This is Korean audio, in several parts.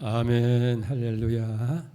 아멘. 할렐루야.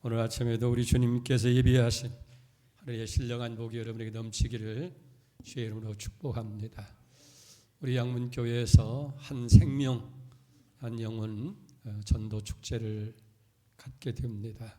오늘 아침에도 우리 주님께서 예비하신 하루의 신령한 복이 여러분에게 넘치기를 주의 이름으로 축복합니다. 우리 양문교회에서 한 생명 한 영혼 어, 전도 축제를 갖게 됩니다.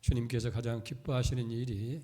주님께서 가장 기뻐하시는 일이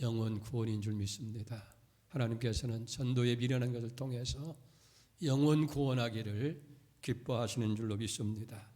영혼 구원인 줄 믿습니다. 하나님께서는 전도에 미련한 것을 통해서 영혼 구원하기를 기뻐하시는 줄로 믿습니다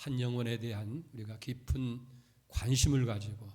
한 영혼에 대한 우리가 깊은 관심을 가지고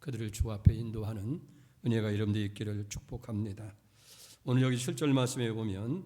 그들을 주 앞에 인도하는 은혜가 여러분들 있기를 축복합니다. 오늘 여기 7절 말씀에 보면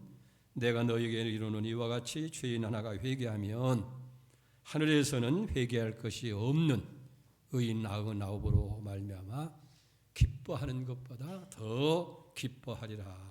내가 너에게 이르는 이와 같이 죄인 하나가 회개하면 하늘에서는 회개할 것이 없는 의인 아흔 아홉으로 말미암아 기뻐하는 것보다 더 기뻐하리라.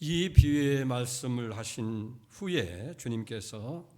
이 비유의 말씀을 하신 후에 주님께서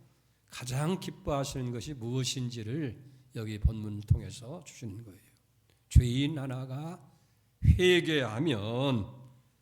가장 기뻐하시는 것이 무엇인지를 여기 본문을 통해서 주시는 거예요. 죄인 하나가 회개하면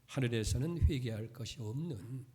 하늘에서는 회개할 것이 없는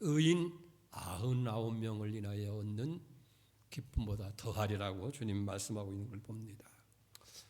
의인 아흔아홉 명을 인하여 얻는 기쁨보다 더하리라고 주님 말씀하고 있는 걸 봅니다.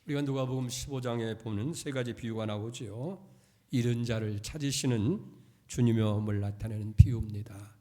우리가 누가복음 15장에 보는 세 가지 비유가 나오지요. 이른 자를 찾으시는 주님의 몸을 나타내는 비유입니다.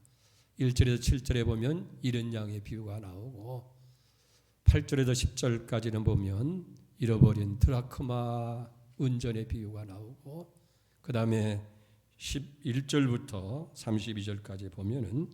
1절에서 7절에 보면 이른 양의 비유가 나오고 8절에서 10절까지는 보면 잃어버린 드라크마 운전의 비유가 나오고 그 다음에 11절부터 32절까지 보면은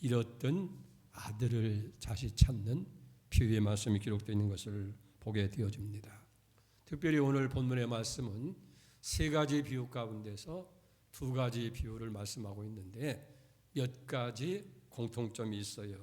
잃었던 아들을 다시 찾는 비유의 말씀이 기록되어 있는 것을 보게 되어집니다. 특별히 오늘 본문의 말씀은 세 가지 비유 가운데서 두 가지 비유를 말씀하고 있는데 몇 가지 공통점이 있어요.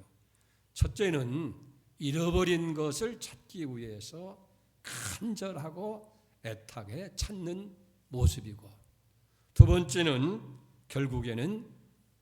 첫째는 잃어버린 것을 찾기 위해서 간절하고 애타게 찾는 모습이고 두 번째는 결국에는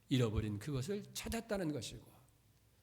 잃어버린 그것을 찾았다는 것이고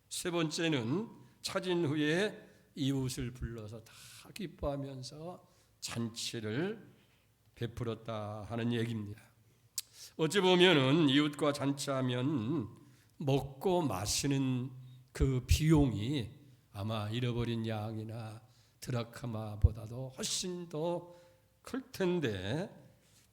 세 번째는 찾은 후에 이웃을 불러서 다 기뻐하면서 잔치를 베풀었다 하는 얘기입니다. 어찌 보면은 이웃과 잔치하면 먹고 마시는 그 비용이 아마 잃어버린 양이나 드라크마보다도 훨씬 더 클 텐데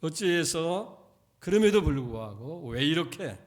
어찌해서 그럼에도 불구하고 왜 이렇게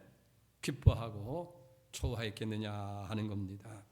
기뻐하고 좋아했겠느냐 하는 겁니다.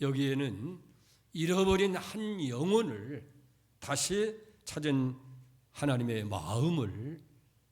여기에는 잃어버린 한 영혼을 다시 찾은 하나님의 마음을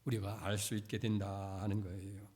우리가 알 수 있게 된다 하는 거예요.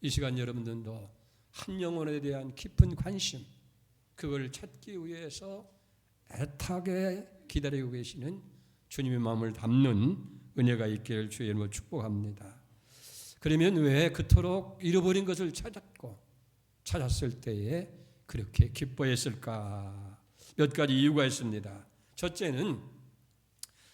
이 시간 여러분들도 한 영혼에 대한 깊은 관심, 그걸 찾기 위해서 애타게 기다리고 계시는 주님의 마음을 담는 은혜가 있기를 주의 이름으로 축복합니다. 그러면 왜 그토록 잃어버린 것을 찾았고 찾았을 때에 그렇게 기뻐했을까? 몇 가지 이유가 있습니다. 첫째는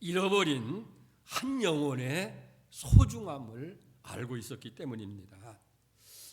잃어버린 한 영혼의 소중함을 알고 있었기 때문입니다.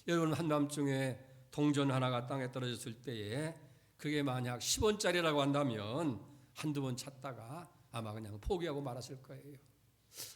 여러분 한밤중에 동전 하나가 땅에 떨어졌을 때에 그게 만약 10원짜리라고 한다면 한두 번 찾다가 아마 그냥 포기하고 말았을 거예요.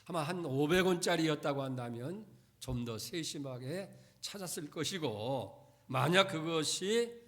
아마 한 500원짜리였다고 한다면 좀 더 세심하게 찾았을 것이고 만약 그것이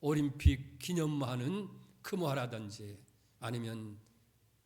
올림픽 기념하는 금화라든지 아니면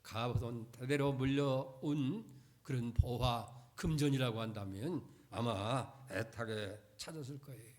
가보던 대대로 물려온 그런 보화 금전이라고 한다면 아마 애타게 찾았을 거예요.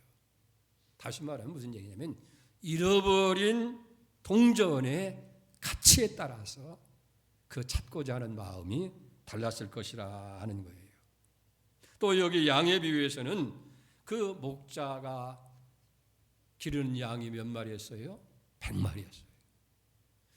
다시 말하면 무슨 얘기냐면 잃어버린 동전의 가치에 따라서 그 찾고자 하는 마음이 달랐을 것이라 하는 거예요. 또 여기 양의 비유에서는 그 목자가 기르는 양이 몇 마리였어요? 백 마리였어요.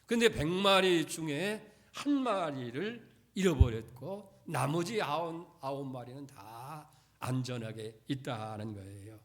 근데 백 마리 중에 한 마리를 잃어버렸고 나머지 아홉, 아홉 마리는 다 안전하게 있다는 거예요.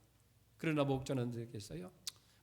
그러나 목자는 어떻겠어요?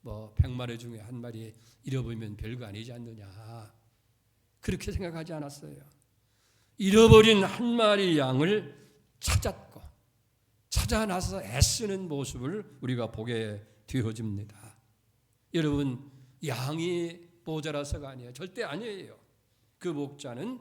뭐 백 마리 중에 한 마리 잃어버리면 별거 아니지 않느냐. 그렇게 생각하지 않았어요. 잃어버린 한 마리 양을 찾았고 찾아 나서 애쓰는 모습을 우리가 보게 되어집니다. 여러분 양이 모자라서가 아니에요. 절대 아니에요. 그 목자는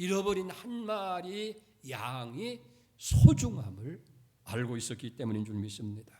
잃어버린 한 마리 양이 소중함을 알고 있었기 때문인 줄 믿습니다.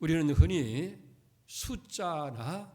우리는 흔히 숫자나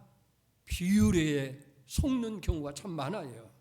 비율에 속는 경우가 참 많아요.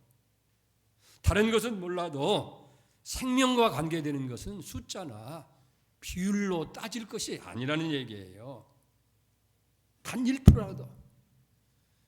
다른 것은 몰라도 생명과 관계되는 것은 숫자나 비율로 따질 것이 아니라는 얘기예요. 단 1%라도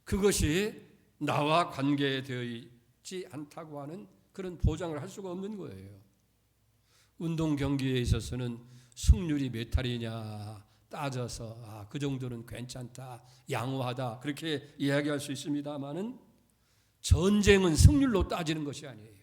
그것이 나와 관계되어 있지 않다고 하는 그런 보장을 할 수가 없는 거예요. 운동 경기에 있어서는 승률이 몇 할이냐 따져서 아, 그 정도는 괜찮다, 양호하다 그렇게 이야기할 수 있습니다만은 전쟁은 승률로 따지는 것이 아니에요.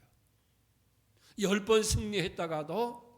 열 번 승리했다가도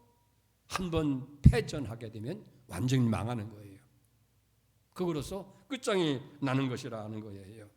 한 번 패전하게 되면 완전히 망하는 거예요. 그거로서 끝장이 나는 것이라는 거예요.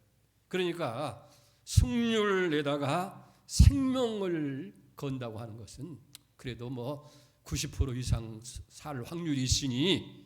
그러니까 승률 내다가 생명을 건다고 하는 것은 그래도 뭐 90% 이상 살 확률이 있으니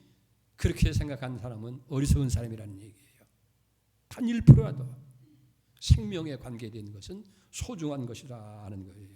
그렇게 생각하는 사람은 어리석은 사람이라는 얘기예요. 단 1%라도 생명에 관계된 것은 소중한 것이라는 거예요.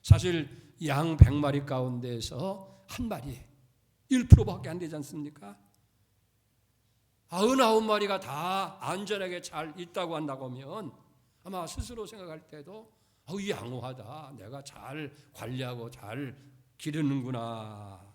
사실 양 100마리 가운데서 한 마리 1%밖에 안 되지 않습니까? 99마리가 다 안전하게 잘 있다고 한다고 하면 아마 스스로 생각할 때도 어, 양호하다. 내가 잘 관리하고 잘 기르는구나.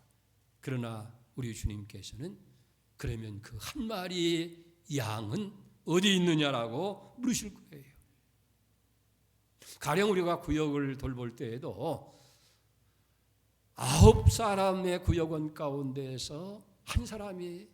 그러나 우리 주님께서는 그러면 그 한 마리 양은 어디 있느냐라고 물으실 거예요. 가령 우리가 구역을 돌볼 때에도 아홉 사람의 구역원 가운데에서 한 사람이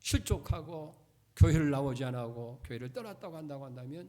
실족하고 교회를 나오지 않고 교회를 떠났다고 한다고 한다면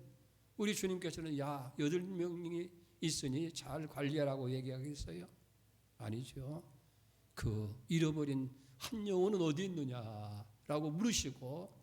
우리 주님께서는 야 여덟 명이 있으니 잘 관리하라고 얘기하겠어요? 아니죠. 그 잃어버린 한 영혼은 어디 있느냐라고 물으시고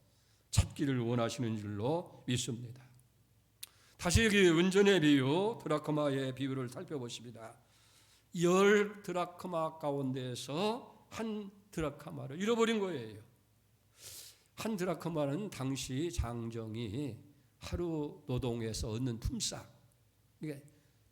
찾기를 원하시는 줄로 믿습니다. 다시 여기 운전의 비유, 드라크마의 비유를 살펴보십니다. 열 드라크마 가운데서 한 드라크마를 잃어버린 거예요. 한 드라크마는 당시 장정이 하루 노동에서 얻는 품삯, 이게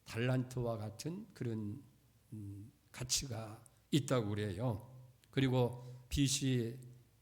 달란트와 같은 그런 음, 가치가 있다고 그래요. 그리고 BC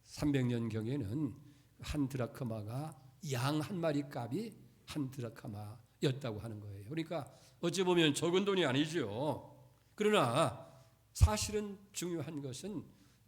300년 경에는 한 드라크마가 양 한 마리 값이 한 드라크마였다고 하는 거예요. 그러니까 어찌 보면 적은 돈이 아니죠. 그러나 사실은 중요한 것은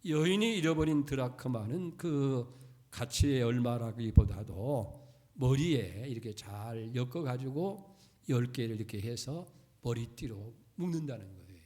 여인이 잃어버린 드라크마는 그 가치의 얼마라기보다도 머리에 이렇게 잘 엮어 가지고 열 개를 이렇게 해서 머리띠로 묶는다는 거예요.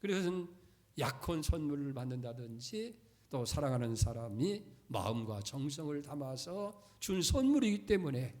그래서 약혼 선물을 받는다든지 또 사랑하는 사람이 마음과 정성을 담아서 준 선물이기 때문에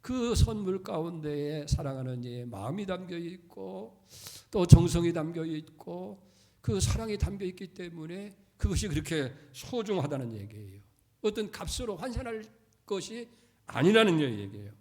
그 선물 가운데에 사랑하는 이의 마음이 담겨 있고 또 정성이 담겨 있고 그 사랑이 담겨 있기 때문에 그것이 그렇게 소중하다는 얘기예요. 어떤 값으로 환산할 것이 아니라는 얘기예요.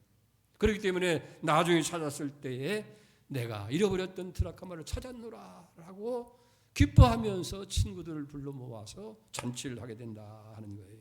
그렇기 때문에 나중에 찾았을 때에 내가 잃어버렸던 드라카마를 찾았노라라고 기뻐하면서 친구들을 불러 모아서 잔치를 하게 된다 하는 거예요.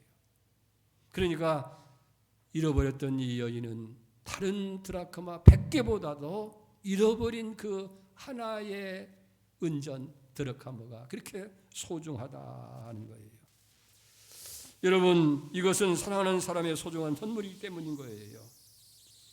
그러니까 잃어버렸던 이 여인은 다른 드라크마 100개보다도 잃어버린 그 하나의 은전 드라카마가 그렇게 소중하다 하는 거예요. 여러분, 이것은 사랑하는 사람의 소중한 선물이기 때문인 거예요.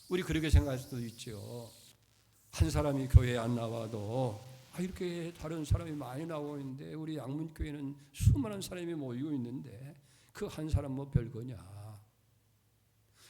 우리 그렇게 생각할 수도 있죠. 한 사람이 교회에 안 나와도 아, 이렇게 다른 사람이 많이 나오고 있는데 우리 양문교회는 수많은 사람이 모이고 있는데 그 한 사람 뭐 별거냐.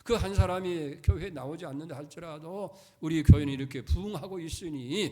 그 한 사람이 교회에 나오지 않는다 할지라도 우리 교회는 이렇게 부흥하고 있으니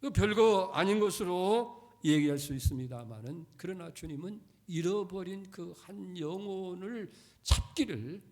그 별거 아닌 것으로 얘기할 수 있습니다만은 그러나 주님은 잃어버린 그 한 영혼을 찾기를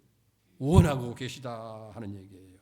원하고 계시다 하는 얘기예요.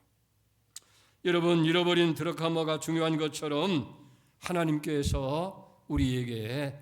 여러분 잃어버린 드라카마가 중요한 것처럼 하나님께서 우리에게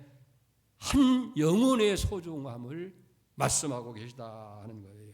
한 영혼의 소중함을 말씀하고 계시다 하는 거예요.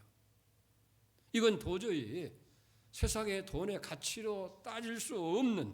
이건 도저히 세상의 돈의 가치로 따질 수 없는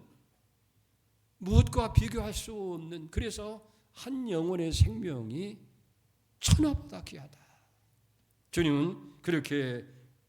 무엇과 비교할 수 없는 그래서 한 영혼의 생명이 천하보다 귀하다. 주님은 그렇게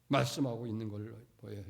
말씀하고 있는 걸 보여요.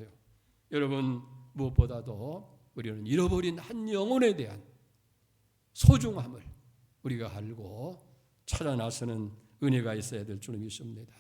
여러분 무엇보다도 우리는 잃어버린 한 영혼에 대한 소중함을 우리가 알고 찾아 나서는 은혜가 있어야 될 줄을 믿습니다.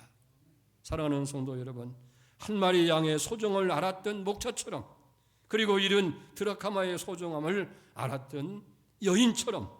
사랑하는 성도 여러분, 한 마리 양의 소중을 알았던 목자처럼 그리고 이른 드라카마의 소중함을 알았던 여인처럼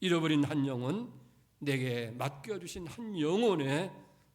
잃어버린 한 영혼 내게 맡겨주신 한 영혼의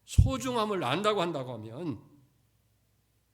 소중함을 안다고 한다고 하면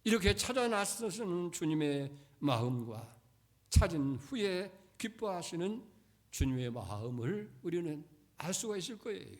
이렇게 찾아 나서는 주님의 마음과 찾은 후에 기뻐하시는 주님의 마음을 우리는 알 수가 있을 거예요.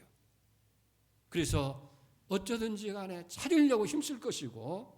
그래서 어쩌든지 간에 찾으려고 힘쓸 것이고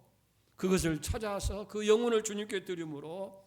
그것을 찾아서 그 영혼을 주님께 드림으로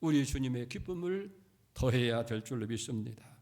우리 주님의 기쁨을 더해야 될 줄로 믿습니다.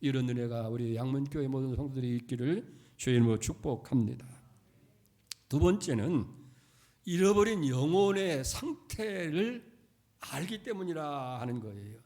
이런 은혜가 우리 양문교회 모든 성도들이 있기를 주의 이름으로 축복합니다. 두 번째는 잃어버린 영혼의 상태를 알기 때문이라 하는 거예요.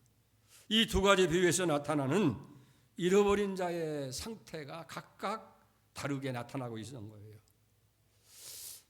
이 두 가지 비유에서 나타나는 잃어버린 자의 상태가 각각 다르게 나타나고 있는 거예요.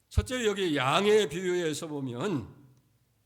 첫째 여기 양의 비유에서 보면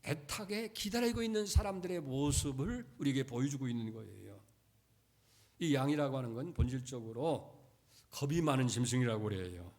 애타게 기다리고 있는 사람들의 모습을 우리에게 보여주고 있는 거예요. 이 양이라고 하는 건 본질적으로 겁이 많은 짐승이라고 그래요.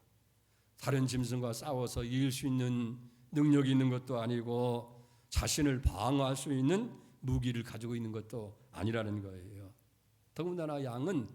다른 짐승과 싸워서 이길 수 있는 능력이 있는 것도 아니고 자신을 방어할 수 있는 무기를 가지고 있는 것도 아니라는 거예요. 더군다나 양은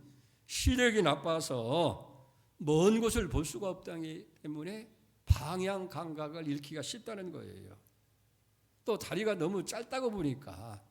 시력이 나빠서 먼 곳을 볼 수가 없다기 때문에 방향 감각을 잃기가 쉽다는 거예요. 또 다리가 너무 짧다고 보니까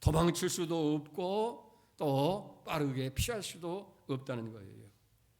도망칠 수도 없고 또 빠르게 피할 수도 없다는 거예요.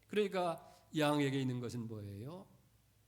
그러니까 양에게 있는 것은 뭐예요?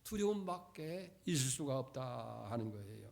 두려움밖에 있을 수가 없다 하는 거예요.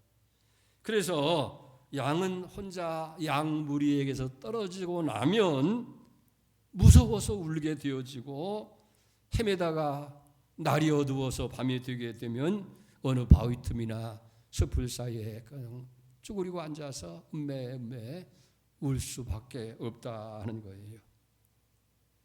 그래서 양은 혼자 양 무리에게서 떨어지고 나면 무서워서 울게 되어지고 헤매다가 날이 어두워서 밤이 되게 되면 어느 바위 틈이나 숲을 사이에 그냥 쭈그리고 앉아서 음매 음매 울 수밖에 없다 하는 거예요.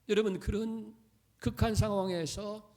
여러분 그런 극한 상황에서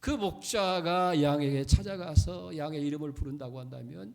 그 목자가 양에게 찾아가서 양의 이름을 부른다고 한다면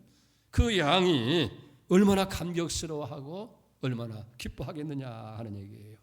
그 양이 얼마나 감격스러워하고 얼마나 기뻐하겠느냐 하는 얘기예요.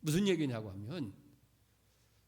무슨 얘기냐고 하면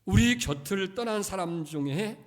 우리 곁을 떠난 사람 중에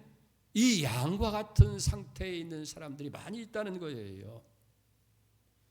이 양과 같은 상태에 있는 사람들이 많이 있다는 거예요.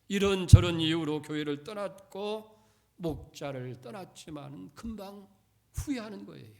이런 저런 이유로 교회를 떠났고 목자를 떠났지만 금방 후회하는 거예요.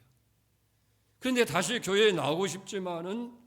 그런데 다시 교회에 나오고 싶지만은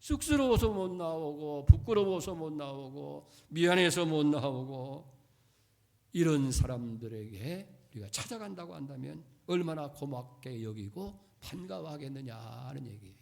쑥스러워서 못 나오고 부끄러워서 못 나오고 미안해서 못 나오고 이런 사람들에게 우리가 찾아간다고 한다면 얼마나 고맙게 여기고 반가워하겠느냐 하는 얘기예요.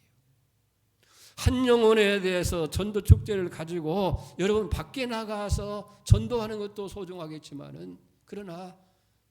한 영혼에 대해서 전도 축제를 가지고 여러분 밖에 나가서 전도하는 것도 소중하겠지만은 그러나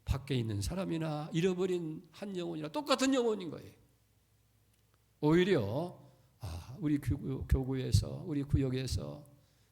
밖에 있는 사람이나 잃어버린 한 영혼이나 똑같은 영혼인 거예요. 오히려 아, 우리 교구에서 우리 구역에서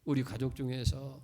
우리 가족 중에서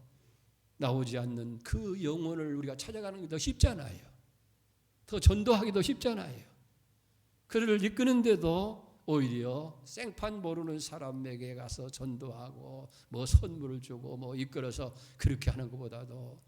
나오지 않는 그 영혼을 우리가 찾아가는 게 더 쉽잖아요. 더 전도하기도 쉽잖아요. 그를 이끄는데도 오히려 생판 모르는 사람에게 가서 전도하고 뭐 선물을 주고 뭐 이끌어서 그렇게 하는 것보다도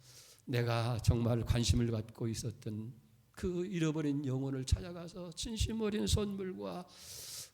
내가 정말 관심을 갖고 있었던 그 잃어버린 영혼을 찾아가서 진심 어린 선물과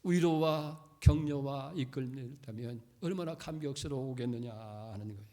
위로와 격려와 이끌다면 얼마나 감격스러우겠느냐 하는 거예요.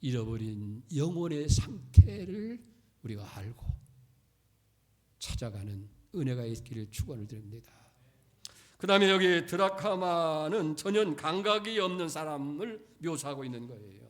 잃어버린 영혼의 상태를 우리가 알고 찾아가는 은혜가 있기를 축원을 드립니다. 그 다음에 여기 드라카마는 전혀 감각이 없는 사람을 묘사하고 있는 거예요.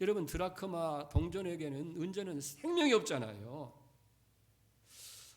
여러분 드라크마 동전에게는 은전은 생명이 없잖아요.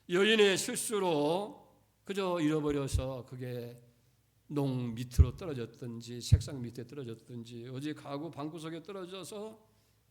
여인의 실수로 그저 잃어버려서 그게 농 밑으로 떨어졌든지 책상 밑에 떨어졌든지 어디 가구 방구석에 떨어져서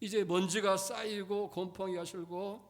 이제 먼지가 쌓이고 곰팡이가 슬고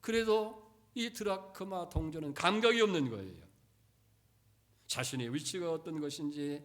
그래도 이 드라크마 동전은 감각이 없는 거예요. 자신의 위치가 어떤 것인지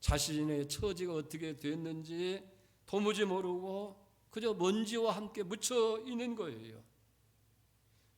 자신의 처지가 어떻게 됐는지 도무지 모르고 그저 먼지와 함께 묻혀 있는 거예요.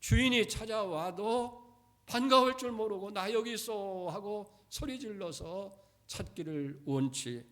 주인이 찾아와도 반가울 줄 모르고 나 여기 있어 하고 소리 질러서 찾기를 원치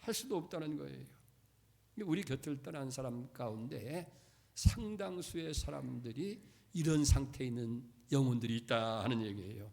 할 수도 없다는 거예요. 우리 곁을 떠난 사람 가운데 상당수의 사람들이 이런 상태에 있는 영혼들이 있다 하는 얘기예요.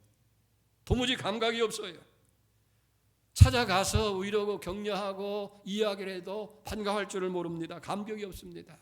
도무지 감각이 없어요. 찾아가서 위로하고 격려하고 이야기를 해도 반가워할 줄을 모릅니다. 감격이 없습니다.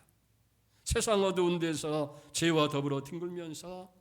세상 어두운 데서 죄와 더불어 뒹굴면서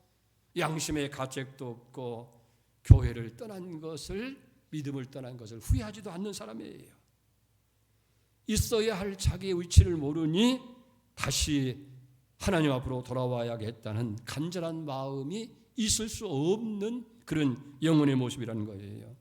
양심의 가책도 없고 교회를 떠난 것을 믿음을 떠난 것을 후회하지도 않는 사람이에요. 있어야 할 자기의 위치를 모르니 다시 하나님 앞으로 돌아와야겠다는 간절한 마음이 있을 수 없는 그런 영혼의 모습이라는 거예요.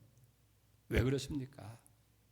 왜 그렇습니까?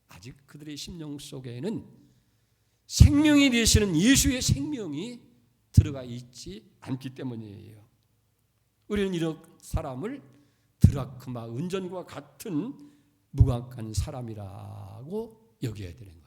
아직 그들의 심령 속에는 생명이 되시는 예수의 생명이 들어가 있지 않기 때문이에요. 우리는 이런 사람을 드라크마 은전과 같은 무감한 사람이라고 여겨야 되는 거예요.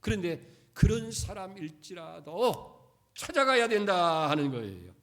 그런데 그런 사람일지라도 찾아가야 된다 하는 거예요.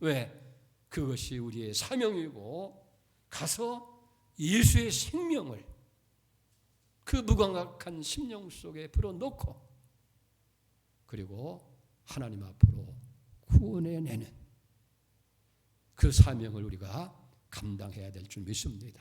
왜? 그것이 우리의 사명이고 가서 예수의 생명을 그 무감각한 심령 속에 불어넣고 그리고 하나님 앞으로 구원해내는 그 사명을 우리가 감당해야 될 줄 믿습니다.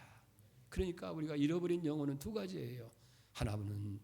그러니까 우리가 잃어버린 영혼은 두 가지예요. 하나는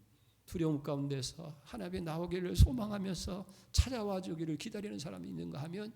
두려움 가운데서 하나님의 나오기를 소망하면서 찾아와 주기를 기다리는 사람이 있는가 하면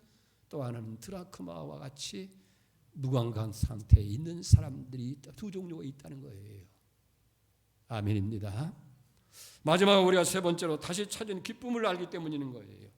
또 하나는 드라크마와 같이 무감각 상태에 있는 사람들이 있다. 두 종류가 있다는 거예요. 아멘입니다. 마지막 우리가 세 번째로 다시 찾은 기쁨을 알기 때문인 거예요.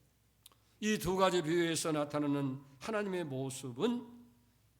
이 두 가지 비유에서 나타나는 하나님의 모습은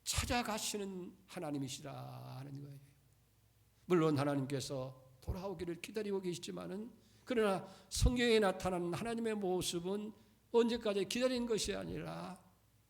찾아가시는 하나님이시라 하는 거예요. 물론 하나님께서 돌아오기를 기다리고 계시지만은 그러나 성경에 나타나는 하나님의 모습은 언제까지 기다린 것이 아니라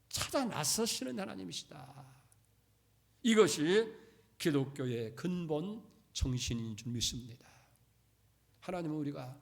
찾아 나서시는 하나님이시다. 이것이 기독교의 근본 정신인 줄 믿습니다. 하나님은 우리가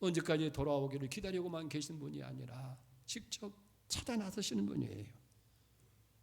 언제까지 돌아오기를 기다리고만 계신 분이 아니라 직접 찾아 나서시는 분이에요.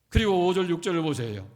그리고 5절 6절을 보세요.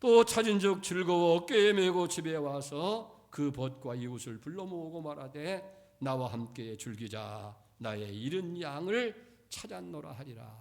또 찾은 적 즐거워 어깨에 메고 집에 와서 그 벗과 이웃을 불러 모으고 말하되 나와 함께 즐기자 나의 잃은 양을 찾았노라 하리라.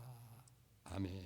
아멘.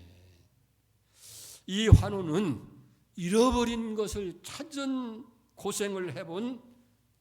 이 환호는 잃어버린 것을 찾은 고생을 해본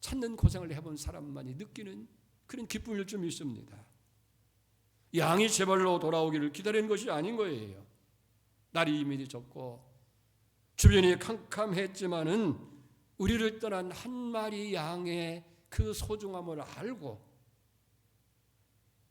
찾는 고생을 해본 사람만이 느끼는 그런 기쁨일 줄 믿습니다. 양이 제발로 돌아오기를 기다리는 것이 아닌 거예요. 날이 이미 졌고 주변이 캄캄했지만은 우리를 떠난 한 마리 양의 그 소중함을 알고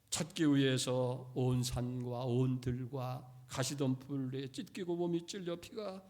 찾기 위해서 온 산과 온 들과 가시덤 불에 찢기고 몸이 찔려 피가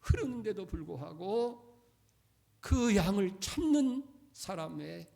흐르는데도 불구하고 그 양을 찾는 사람의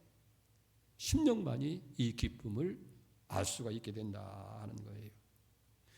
심령만이 이 기쁨을 알 수가 있게 된다는 거예요.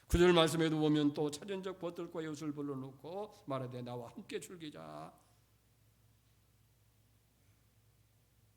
구절 말씀에도 보면 또 찾은 적 벗들과 여수를 불러놓고 말하되 나와 함께 즐기자.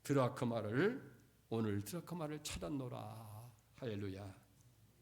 드라크마를 오늘 드라크마를 찾았노라 할렐루야.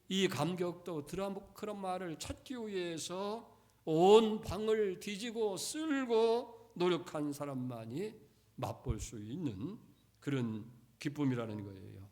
이 감격도 드라크마를 찾기 위해서 온 방을 뒤지고 쓸고 노력한 사람만이 맛볼 수 있는 그런 기쁨이라는 거예요.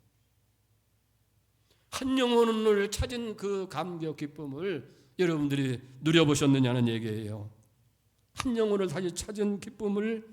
한 영혼을 찾은 그 감격 기쁨을 여러분들이 누려보셨느냐는 얘기예요. 한 영혼을 다시 찾은 기쁨을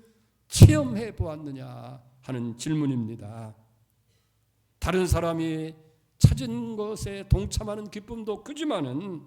체험해 보았느냐 하는 질문입니다. 다른 사람이 찾은 것에 동참하는 기쁨도 크지만은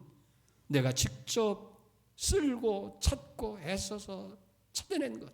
내가 직접 쓸고 찾고 애써서 찾아낸 것,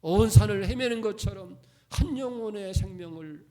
온 산을 헤매는 것처럼 한 영혼의 생명을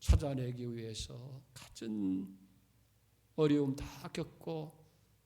찾아내기 위해서 갖은 어려움 다 겪고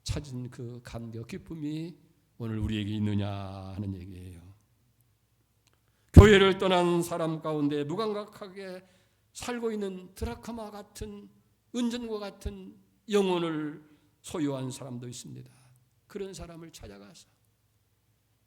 찾은 그 감격 기쁨이 오늘 우리에게 있느냐 하는 얘기예요. 교회를 떠난 사람 가운데 무감각하게 살고 있는 드라크마 같은 은전과 같은 영혼을 소유한 사람도 있습니다. 그런 사람을 찾아가서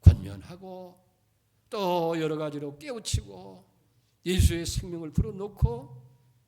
권면하고 또 여러 가지로 깨우치고 예수의 생명을 불어넣고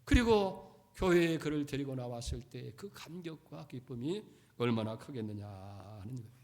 그리고 교회에 그를 데리고 나왔을 때 그 감격과 기쁨이 얼마나 크겠느냐 하는 거예요.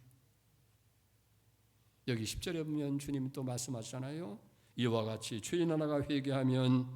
여기 10절에 보면 주님 또 말씀하시잖아요. 이와 같이 죄인 하나가 회개하면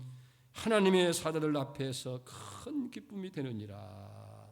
하나님의 사자들 앞에서 큰 기쁨이 되느니라.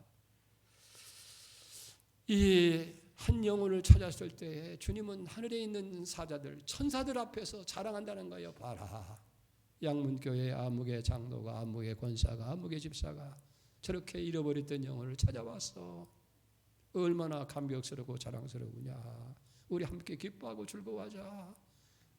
이 한 영혼을 찾았을 때 주님은 하늘에 있는 사자들, 천사들 앞에서 자랑한다는 거예요. 봐라. 양문교회 아무개 장로가 아무개 권사가 아무개 집사가 저렇게 잃어버렸던 영혼을 찾아왔어. 얼마나 감격스럽고 자랑스러우냐. 우리 함께 기뻐하고 즐거워하자.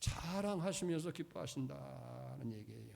자랑하시면서 기뻐하신다는 얘기예요.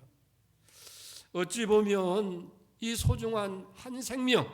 어찌 보면 이 소중한 한 생명,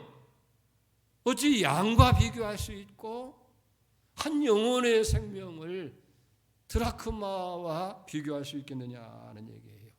어찌 양과 비교할 수 있고 한 영혼의 생명을 드라크마와 비교할 수 있겠느냐는 얘기예요.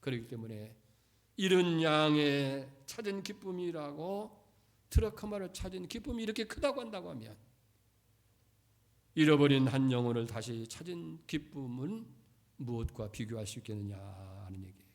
그렇기 때문에 이런 양의 찾은 기쁨이라고 드라크마를 찾은 기쁨이 이렇게 크다고 한다고 하면 잃어버린 한 영혼을 다시 찾은 기쁨은 무엇과 비교할 수 있겠느냐 하는 얘기예요.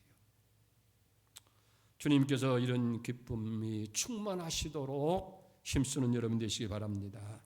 주님께서 이런 기쁨이 충만하시도록 힘쓰는 여러분 되시기 바랍니다.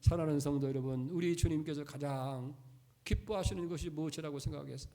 사랑하는 성도 여러분, 우리 주님께서 가장 기뻐하시는 것이 무엇이라고 생각하겠어요?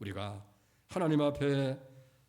우리가 하나님 앞에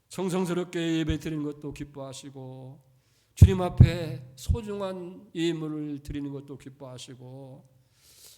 정성스럽게 예배 드리는 것도 기뻐하시고 주님 앞에 소중한 예물을 드리는 것도 기뻐하시고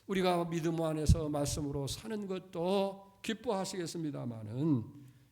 우리가 믿음 안에서 말씀으로 사는 것도 기뻐하시겠습니다마는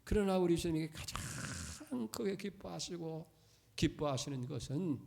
그러나 우리 주님이 가장 크게 기뻐하시고 기뻐하시는 것은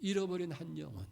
잃어버린 한 영혼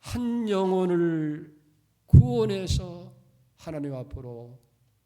한 영혼을 구원해서 하나님 앞으로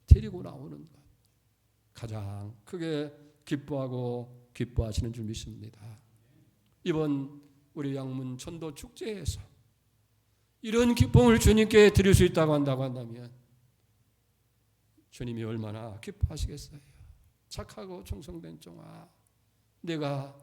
데리고 나오는 것 가장 크게 기뻐하고 기뻐하시는 줄 믿습니다. 이번 우리 양문 천도 축제에서 이런 기쁨을 주님께 드릴 수 있다고 한다고 한다면 주님이 얼마나 기뻐하시겠어요. 착하고 충성된 종아, 내가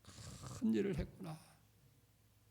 큰 일을 했구나.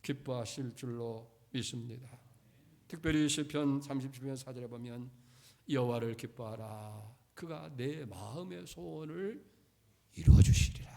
기뻐하실 줄로 믿습니다. 특별히 시편 37편 4절에 보면 여호와를 기뻐하라. 그가 내 마음의 소원을 이루어 주시리라.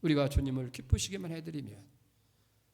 우리가 주님을 기쁘시게만 해드리면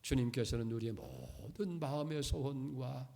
주님께서는 우리의 모든 마음의 소원과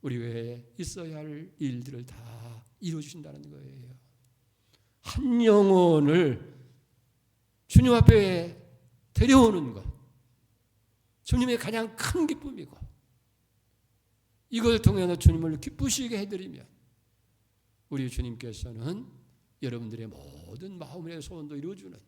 우리 외에 있어야 할 일들을 다 이루어 주신다는 거예요. 한 영혼을 주님 앞에 데려오는 것. 주님의 가장 큰 기쁨이고 이걸 통해서 주님을 기쁘시게 해드리면 우리 주님께서는 여러분들의 모든 마음의 소원도 이루어주는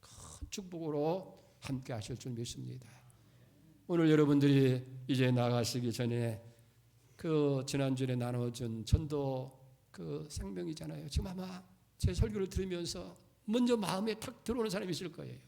큰 축복으로 함께 하실 줄 믿습니다. 오늘 여러분들이 이제 나가시기 전에 그 지난주에 나눠준 전도 그 생명이잖아요. 지금 아마 제 설교를 들으면서 먼저 마음에 탁 들어오는 사람이 있을 거예요.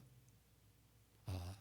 아,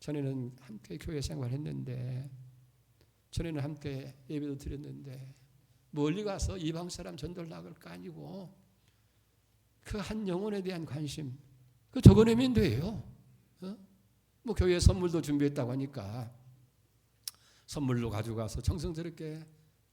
전에는 함께 교회 생활했는데 전에는 함께 예배도 드렸는데 멀리 가서 이방 사람 전도를 나갈 거 아니고 그 한 영혼에 대한 관심 그 적어내면 돼요. 어? 뭐 교회 선물도 준비했다고 하니까 선물로 가져가서 정성스럽게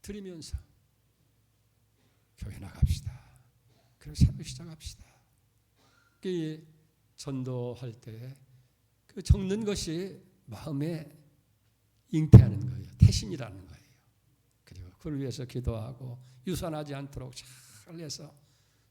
드리면서 교회 나갑시다. 그리고 새로 시작합시다. 그 전도할 때 그 적는 것이 마음에 잉태하는 거예요. 태신이라는 거예요. 그리고 그를 위해서 기도하고 유산하지 않도록 잘 해서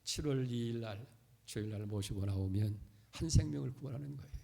7월 2일 날 주일 날 모시고 나오면 한 생명을 구원하는 거예요.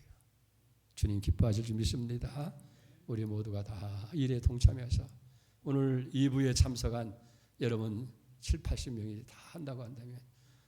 주님 기뻐하실 줄 믿습니다. 우리 모두가 다 일에 동참해서 오늘 2부에 참석한 여러분 7, 80명이 다 한다고 한다면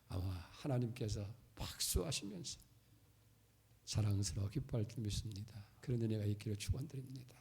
아마 하나님께서 박수하시면서 사랑스러워 기뻐할 줄 믿습니다. 그런 은혜가 있기를 축원드립니다.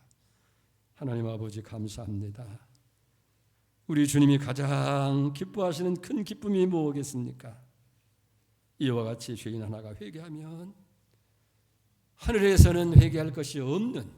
하나님 아버지 감사합니다. 우리 주님이 가장 기뻐하시는 큰 기쁨이 뭐겠습니까? 이와 같이 죄인 하나가 회개하면 하늘에서는 회개할 것이 없는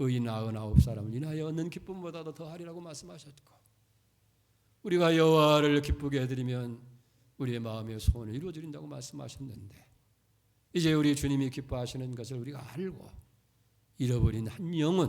의인 아흔아홉 사람을 인하여 얻는 기쁨보다도 더하리라고 말씀하셨고 우리가 여호와를 기쁘게 해드리면 우리의 마음의 소원을 이루어드린다고 말씀하셨는데 이제 우리 주님이 기뻐하시는 것을 우리가 알고 잃어버린 한 영은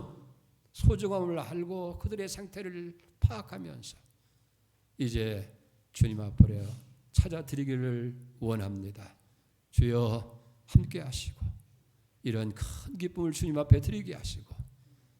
소중함을 알고 그들의 상태를 파악하면서 이제 주님 앞으로 찾아드리기를 원합니다. 주여 함께 하시고 이런 큰 기쁨을 주님 앞에 드리게 하시고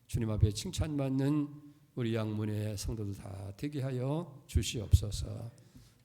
주님 앞에 칭찬받는 우리 양문의 성도들 다 되게 하여 주시옵소서.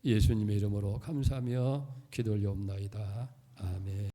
예수님의 이름으로 감사하며 기도 올려옵나이다. 아멘.